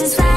It's right.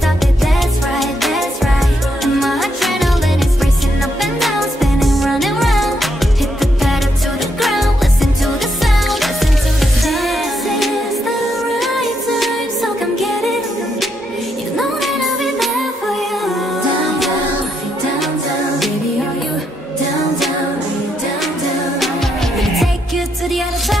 cierta.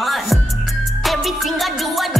on. Everything I do, I do.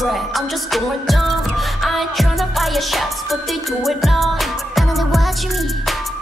I'm just going dumb. I ain't tryna fire shots, but they do it all. I know they're watching me.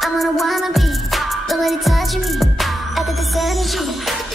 I'm on a wanna be. Nobody touching me. I got this energy.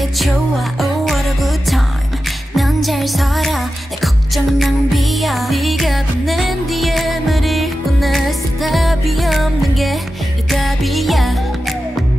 그게 좋아. Oh what a good time. 넌 잘 살아. 내 걱정 낭비야. 네가 보낸 DM을 읽고 나서 답이 없는 게 내 답이야.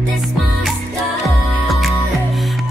That's my style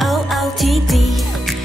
OOTD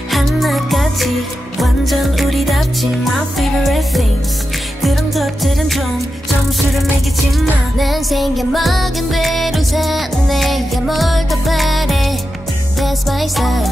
하나까지. 완전 우리답지. My favorite things. 그런 것들은 좀 점수를 매기지 마난 생겨 먹은 대로 사네 내가 뭘 더 바래. that's my style.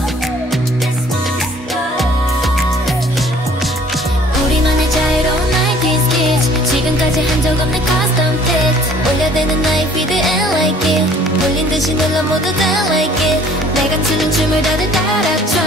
우리만의 자유로운 아이디 스케치 지금까지 한 적 없는 custom fit 올려대는 나의 피드 and like it. 돌린 듯이 눌러 모두 다 like it. 내가 추는 춤을 다들 따라춰.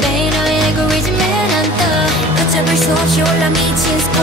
매일 너의 알고 있지만 난떠 붙잡을 수 없이 올라 미친 스포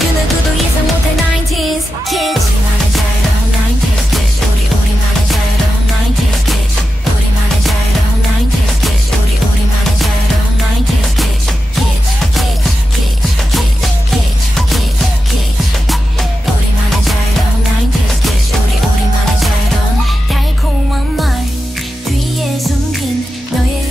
그 누구도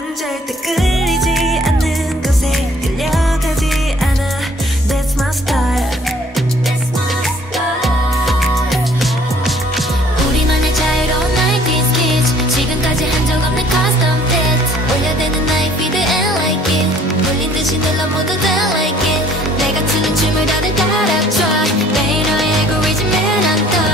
난 절대 끝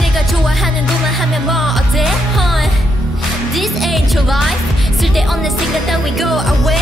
내가 좋아하는 것만 하면 뭐 어때? Huh? This ain't your life. 쓸데없는 생각 따위 go away.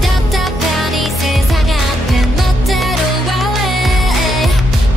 답답한 이 세상 앞에 멋대로 할래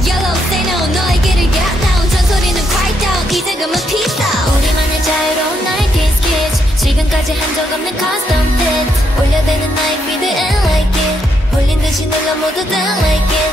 Yellow say no 너의 길을 get down 전소리는 quiet down. 이제금은 peace out. 우리만의 자유로운 날 kiss 지금까지 한 적 없는 custom fit. 올려대는 나의 feed and like it. 홀린 듯이 눌러 모두 down like it.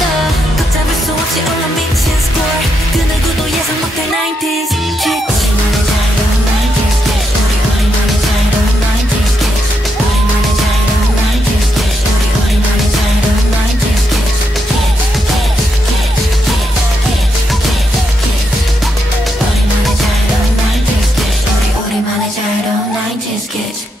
Kiss Kit.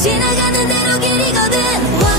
지나가는 대로 길이거든 One